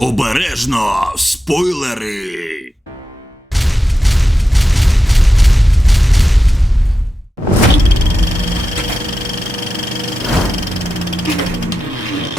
Обережно, спойлери.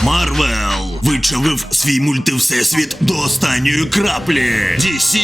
Марвел вичавив свій мультивсесвіт до останньої краплі. DC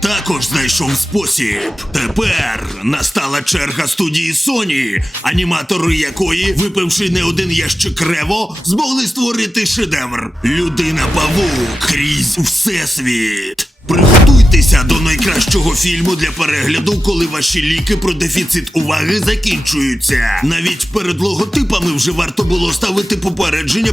також знайшов спосіб. Тепер настала черга студії Sony, аніматори якої, випивши не один ящик рево, змогли створити шедевр. Людина Павук крізь всесвіт. Приготуйтеся до найкращого фільму для перегляду, коли ваші ліки про дефіцит уваги закінчуються. Навіть перед логотипами вже варто було ставити попередження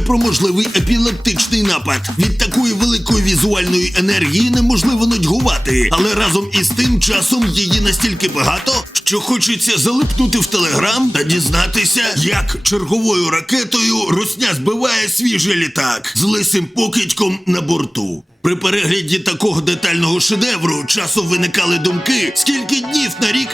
про можливий епілептичний напад. Від такої великої візуальної енергії неможливо нудьгувати, але разом із тим часом її настільки багато, що хочеться залипнути в телеграм та дізнатися, як черговою ракетою Русня збиває свіжий літак з лисим покидьком на борту. При перегляді такого детального шедевру часом виникали думки, скільки днів на рік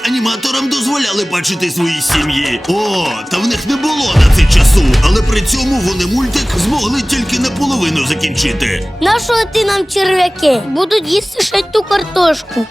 аніматорам дозволяли бачити свої сім'ї. О, та в них не було на це часу, але при цьому вони мультик змогли тільки наполовину закінчити. Нашого ти нам черв'яки будуть їсти ще ту картошку.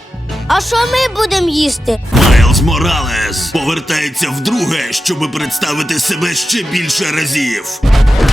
А що ми будемо їсти? Майлз Моралес повертається вдруге, щоби представити себе ще більше разів.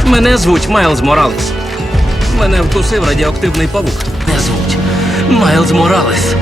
Мене звуть Майлз Моралес. Мене вкусив радіоактивний павук. Не звуть Майлз Моралес.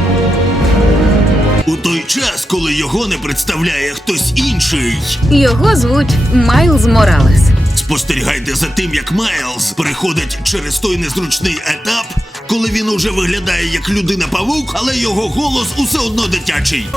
У той час, коли його не представляє хтось інший. Його звуть Майлз Моралес. Спостерігайте за тим, як Майлз переходить через той незручний етап, коли він уже виглядає як людина-павук, але його голос усе одно дитячий.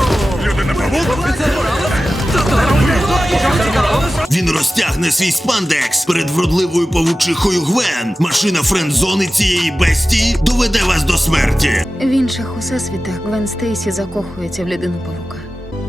Він розтягне свій спандекс перед вродливою павучихою Гвен. Машина френдзони цієї бестії доведе вас до смерті. В інших усесвітах Гвен Стейсі закохується в людину павука.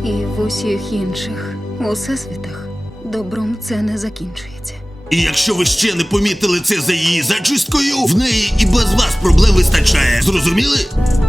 І в усіх інших усесвітах добром це не закінчується. І якщо ви ще не помітили це за її зачисткою, в неї і без вас проблем вистачає. Зрозуміли?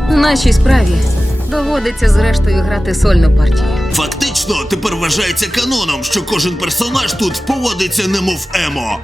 У нашій справі доводиться зрештою грати сольну партію. Фактично, тепер вважається каноном, що кожен персонаж тут поводиться немов емо.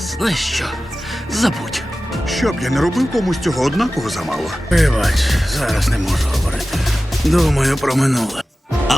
Знаєш що? Забудь. Щоб я не робив комусь цього однаково замало. Вибач, зараз не можу говорити. Думаю про минуле.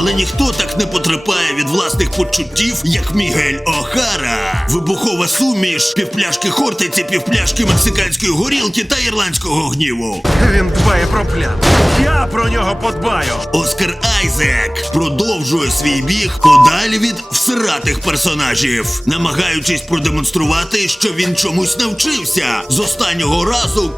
Але ніхто так не потрапляє від власних почуттів, як Мігель Охара. Вибухова суміш, півпляшки хортиці, півпляшки мексиканської горілки та ірландського гніву. Він дбає про план. Я про нього подбаю. Оскар Айзек продовжує свій біг подалі від всиратих персонажів, намагаючись продемонструвати, що він чомусь навчився з останнього разу,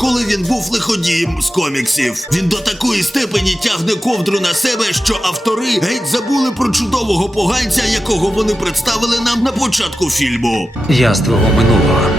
коли він був лиходієм з коміксів. Він до такої степені тягне ковдру на себе, що автори геть забули про чудового поганця, якого вони представили нам на початку фільму. Я з твого минулого.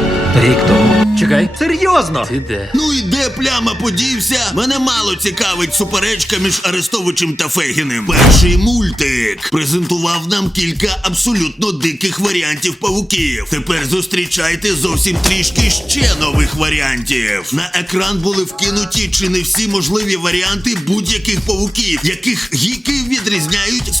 Рік тому. Чекай. Серйозно? Ти де? Ну і де пляма подівся? Мене мало цікавить суперечка між Арестовичем та Фегіним. Перший мультик презентував нам кілька абсолютно диких варіантів павуків. Тепер зустрічайте зовсім трішки ще нових варіантів. На екран були вкинуті чи не всі можливі варіанти будь-яких павуків, яких гіки відрізняють з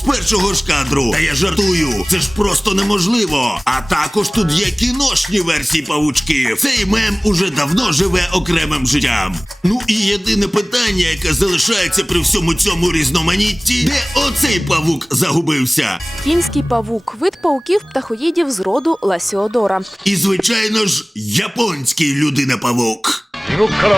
першого ж кадру. Та я жартую, це ж просто неможливо. А також тут є кіношні версії павучків. Цей мем уже давно живе окремим життям. Ну і єдине питання, яке залишається при всьому цьому різноманітті, де оцей павук загубився. Кінський павук вид пауків птахоїдів з роду Ласіодора. І звичайно ж, японський людина-павук. 地獄から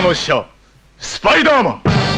の使者スパイダーマン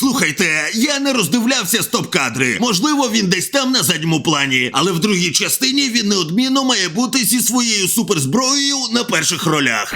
Слухайте, я не роздивлявся стоп-кадри. Можливо, він десь там на задньому плані, але в другій частині він неодмінно має бути зі своєю суперзброєю на перших ролях.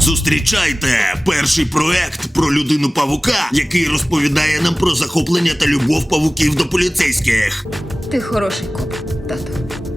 Зустрічайте перший проект про людину павука, який розповідає нам про захоплення та любов павуків до поліцейських. Ти хороший коп, тату.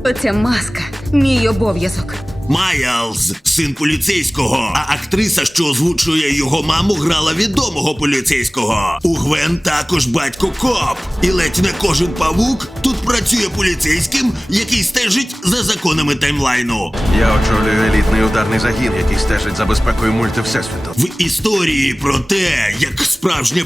Оця маска мій обов'язок. Майлз, син поліцейського, а актриса, що озвучує його маму, грала відомого поліцейського. У Гвен також батько коп. І ледь не кожен павук тут працює поліцейським, який стежить за законами таймлайну. Я очолюю елітний ударний загін, який стежить за безпекою мультивсесвіту. В історії про те, як справжнє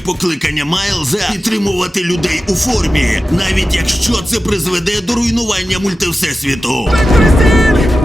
покликання Майлза підтримувати людей у формі, навіть якщо це призведе до руйнування мультивсесвіту.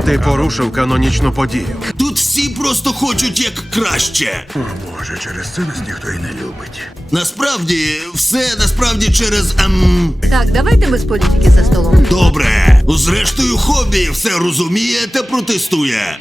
Ти порушив канонічну подію. Тут всі просто хочуть як краще. О Боже, через це нас ніхто і не любить. Насправді, все насправді через ем. Так, давайте без політики за столом. Добре. Зрештою, хобі все розуміє та протестує.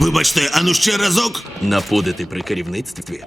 Вибачте, а ну ще разок. Напудити при керівництві.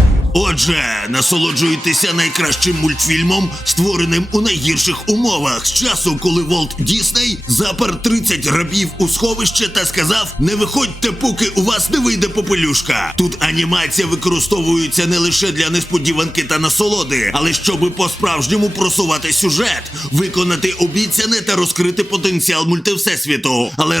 Отже, насолоджуйтеся найкращим мультфільмом, створеним у найгірших умовах з часу, коли Волт Дісней запер 30 рабів у сховище та сказав: не виходьте, поки у вас не вийде попелюшка. Тут анімація використовується не лише для несподіванки та насолоди, але щоби по-справжньому просувати сюжет, виконати обіцяне та розкрити потенціал мультивсесвіту. Але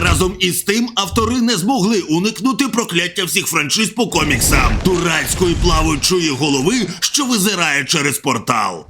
разом із тим автори не змогли уникнути прокляття всіх франшиз по коміксам, дурацької плаваючої голови, що визирає через портал.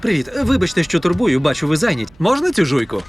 Привіт, вибачте, що турбую, бачу, ви зайняті. Можна цю жуйку?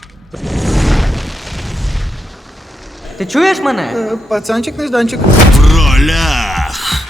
Ти чуєш мене? Пацанчик нежданчик. В ролях.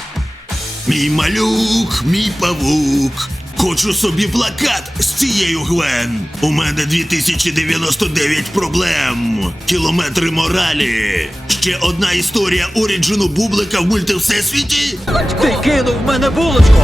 Мій малюк, мій павук. Хочу собі плакат з цією Гвен. У мене 2099 проблем. Кілометри моралі. Ще одна історія оріджину бублика в мультивсесвіті. Ти кинув в мене булочку!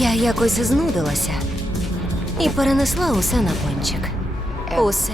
Я якось знудилася і перенесла усе на пончик. Усе.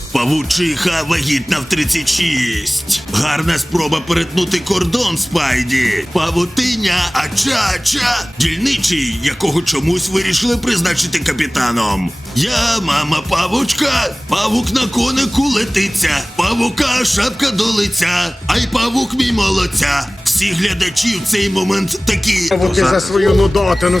Павучиха вагітна в 36. Гарна спроба перетнути кордон Спайді. Павутиня, ача-ача. Дільничий, якого чомусь вирішили призначити капітаном. Я, мама павучка, павук на конику летиться, павука шапка до лиця, а й павук мій молодця. Всі глядачі в цей момент такі. Ти за свою нудотину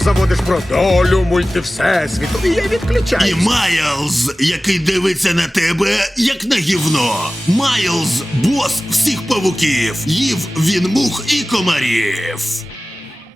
заводиш про долю мультивсесвіту, і я відключаю. І Майлз, який дивиться на тебе, як на гівно. Майлз бос всіх павуків. Їв він мух і комарів.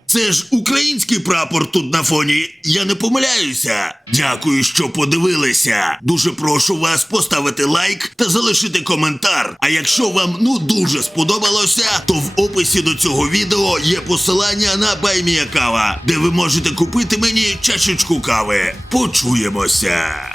Це ж український прапор тут на фоні. Я не помиляюся. Дякую, що подивилися. Дуже прошу вас поставити лайк та залишити коментар. А якщо вам ну дуже сподобалося, то в описі до цього відео є посилання на Баймія Кава, де ви можете купити мені чашечку кави. Почуємося.